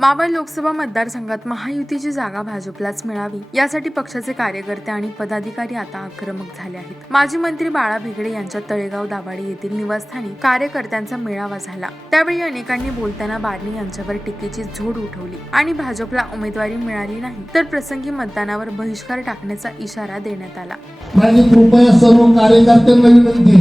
मावळ लोकसभा मतदारसंघात महायुतीची जागा भाजपलाच मिळावी यासाठी पक्षाचे कार्यकर्ते आणि पदाधिकारी आता आक्रमक झाले आहेत. माजी मंत्री बाळा भेगडे यांच्या तळेगाव दाभाडे येथील निवासस्थानी कार्यकर्त्यांचा मेळावा झाला. त्यावेळी अनेकांनी बोलताना बारणे यांच्यावर टीकेची झोड उठवली आणि भाजपला उमेदवारी मिळाली नाही तर प्रसंगी मतदानावर बहिष्कार टाकण्याचा इशारा देण्यात आला. माझी कृपया सर्व कार्यकर्त्यांना विनंती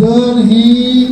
जर ही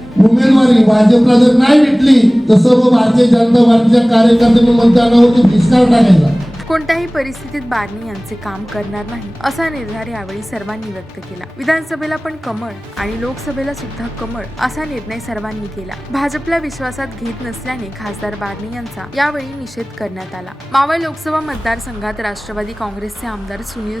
उमेदवारी भाजपला जर नाही भेटली तर सर्व भारतीय जनता पार्टीच्या कार्यकर्त्यांनी मतदानावरती बहिष्कार टाकायचा. कोणत्याही परिस्थितीत बारणी यांचे काम करणार नाही असा निर्धार यावेळी सर्वांनी व्यक्त केला. विधानसभेला पण कमळ आणि लोकसभेला सुद्धा कमळ असा निर्णय सर्वांनी केला. भाजपला विश्वासात घेत नसल्याने खासदार बारणे यांचा यावेळी निषेध करण्यात आला. मावळ लोकसभा मतदारसंघात राष्ट्रवादी काँग्रेसचे आमदार सुनील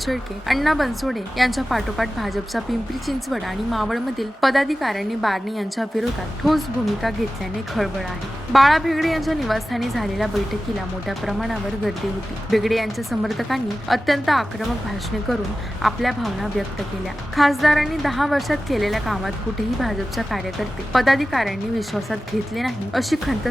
शेळके अण्णा बनसोडे यांच्या पाठोपाठ भाजपच्या पिंपरी चिंचवड आणि मावळमधील पदाधिकाऱ्यांनी बारणे यांच्या विरोधात ठोस भूमिका घेतल्याने खळबळ आहे. बाळा भेगडे यांच्या निवासस्थानी झालेल्या बैठकीला मोठ्या प्रमाणावर गर्दी होती. भेगडे यांच्या समर्थकांनी अत्यंत आक्रमक भाषणे करून आपल्या भावना व्यक्त केल्या. खासदारांनी दहा वर्षात केलेल्या कामात कुठेही भाजपच्या कार्यकर्ते पदाधिकाऱ्यांनी विश्वासात घेतले नाही अशी खंत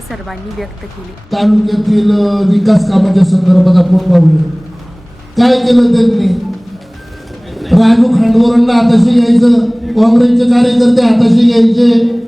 सर्वांनी व्यक्त केली. तालुक्यातील विकास कामाच्या संदर्भात आपण पाहूया. काय केलं त्यांनी? रानू खांडवरांना हाताशी घ्यायचं काँग्रेसचे कार्यकर्ते हाताशी घ्यायचे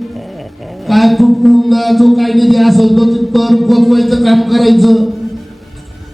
काय कुटुंबा जो काय निधी असेल तो तिथपर्यंत पोचवायचं काम करायचं.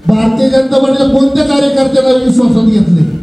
भारतीय जनता पार्टीच्या कोणत्या कार्यकर्त्याला विश्वासात घेतले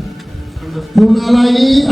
कुणालाही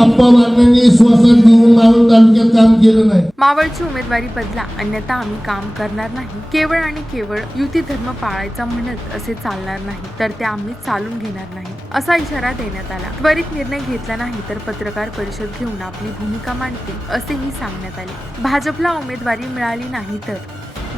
घेऊन मावळ तालुक्यात काम केलं नाही. मावळची उमेदवारी बदला अन्यथा आम्ही काम करणार नाही. केवळ आणि केवळ युती धर्म पाळायचा म्हणत असे चालणार नाही तर ते आम्ही चालून घेणार नाही असा इशारा देण्यात आला. त्वरित निर्णय घेतला नाही तर पत्रकार परिषद घेऊन आपली भूमिका मांडते असेही सांगण्यात आले. भाजपला उमेदवारी मिळाली नाही तर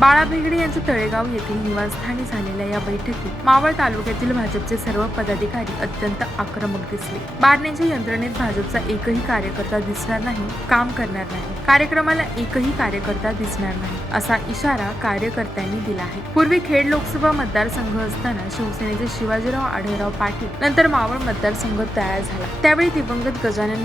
बाळा भेगडे यांच्या तळेगाव येथील निवासस्थानी झालेल्या या बैठकीत मावळ तालुक्यातील भाजपचे सर्व पदाधिकारी अत्यंत आक्रमक दिसले. बारणेच्या यंत्रणेत भाजपचा एकही कार्यकर्ता दिसणार नाही काम करणार नाही. कार्यक्रमाला एकही कार्यकर्ता दिसणार नाही असा इशारा कार्यकर्त्यांनी दिला आहे. पूर्वी खेड लोकसभा मतदारसंघ असताना शिवसेनेचे शिवाजीराव आढळराव पाटील नंतर मावळ मतदारसंघ तयार झाला. त्यावेळी दिवंगत गजानन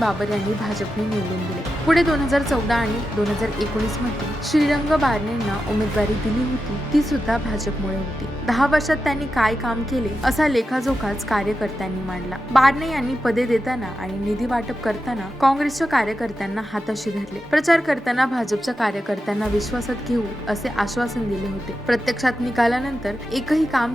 बाबर यांनी भाजपने निवडून दिले. पुढे दोन हजार चौदा आणि दोन हजार एकोणीसमध्ये श्रीरंग बारणेंना उमेदवार दिली होती ती सुद्धा भाजपमुळे होती. दहा वर्षात त्यांनी काय काम केले असा लेखाजोखाच कार्यकर्त्यांनी मांडला. बारणे यांनी पदे देताना आणि निधी वाटप करताना काँग्रेसच्या कार्यकर्त्यांना हाताशी धरले. प्रचार करताना भाजपच्या कार्यकर्त्यांना विश्वासात घेऊ असे आश्वासन दिले होते. प्रत्यक्षात निकालानंतर एकही काम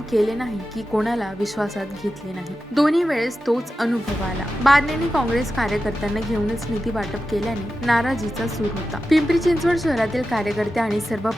केले नाही की कोणाला विश्वासात घेतले नाही. दोन्ही वेळेस तोच अनुभव आला. बारणेंनी काँग्रेस कार्यकर्त्यांना घेऊनच निधी वाटप केल्याने नाराजीचा सूर होता. पिंपरी चिंचवड शहरातील कार्यकर्ते आणि सर्व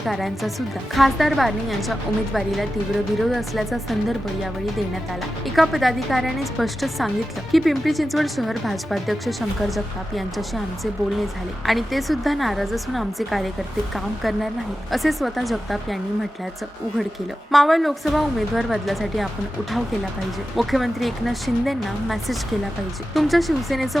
पदाधिकाऱ्यांचा सुद्धा खासदार बारणे यांच्या उमेदवारीला तीव्र विरोध असल्याचा संदर्भ यावेळी देण्यात आला. एका पदाधिकाऱ्याने स्पष्टच सांगितलं की पिंपरी चिंचवड शहर भाजपाध्यक्ष शंकर जगताप यांच्याशी आमचे बोलणे झाले आणि ते सुद्धा नाराज असून आमचे कार्यकर्ते काम करणार नाहीत असे स्वतः जगताप यांनी म्हटल्याचं उघड केलं. मावळ लोकसभा उमेदवार बदलासाठी आपण उठाव केला पाहिजे. मुख्यमंत्री एकनाथ शिंदेना मेसेज केला पाहिजे. तुमच्या शिवसेनेचा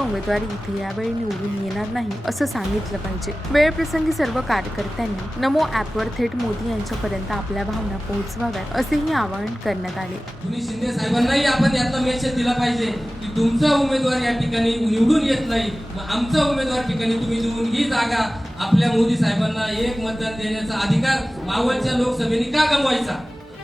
उमेदवार इथे यावेळी निवडून येणार नाही असं सांगितलं पाहिजे. वेळप्रसंगी सर्व कार्यकर्त्यांनी नमो ॲपवर थेट मोदी यांच्यापर्यंत आपल्या भावना पोहोचवाव्यात असेही आवाहन करण्यात आले. तुम्ही शिंदे साहेबांनाही आपण यातला मेसेज दिला पाहिजे की तुमचा उमेदवार या ठिकाणी निवडून येत नाही मग आमचा उमेदवार ठिकाणी तुम्ही देऊन ही जागा आपल्या मोदी साहेबांना एक मतदान देण्याचा अधिकार मावळच्या लोकसभेने का गमवायचा?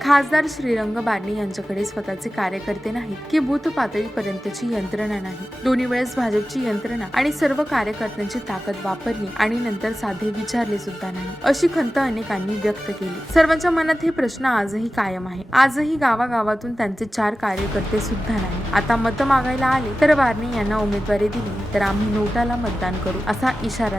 खासदार श्रीरंग बारणे यांच्याकडे स्वतःचे कार्यकर्ते नाहीत की बूथ पातळीपर्यंतची यंत्रणा नाही. दोन्ही वेळेस भाजपची यंत्रणा आणि सर्व कार्यकर्त्यांची ताकद वापरली आणि नंतर साधे विचारले सुद्धा नाही अशी खंत अनेकांनी व्यक्त केली. सर्वांच्या मनात हे प्रश्न आजही कायम आहे. आजही गावागावातून त्यांचे चार कार्यकर्ते सुद्धा नाही. आता मतं मागायला आले तर बारणे यांना उमेदवारी दिली तर आम्ही नोटाला मतदान करू असा इशारा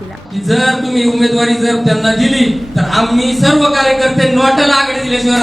दिला. जर तुम्ही उमेदवारी जर त्यांना दिली तर आम्ही सर्व कार्यकर्ते नोटाला आकडे दिल्याशिवाय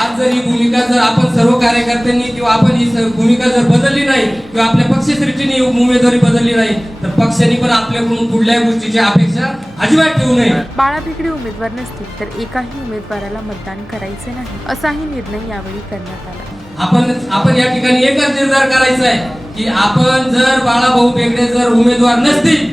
आज जर ही भूमिका जर आपण सर्व कार्यकर्त्यांनी किंवा आपण ही भूमिका जर बदलली नाही किंवा आपल्या पक्षश्रेष्ठीने उमेदवारी बदलली नाही तर पक्षाने पण आपल्याकडून कुठल्याही गोष्टीची अपेक्षा अजिबात ठेवू नये. बाळा भेकडे उमेदवार नसतील तर एकाही उमेदवाराला मतदान करायचे नाही असाही निर्णय यावेळी करण्यात आला. आपण आपण या ठिकाणी एकच निर्धार करायचा आहे की आपण जर बाळाभाऊ बेगडे जर उमेदवार नसतील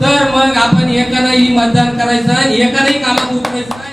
तर मग आपण एकालाही मतदान करायचं आणि एकालाही कामात उतरायचं.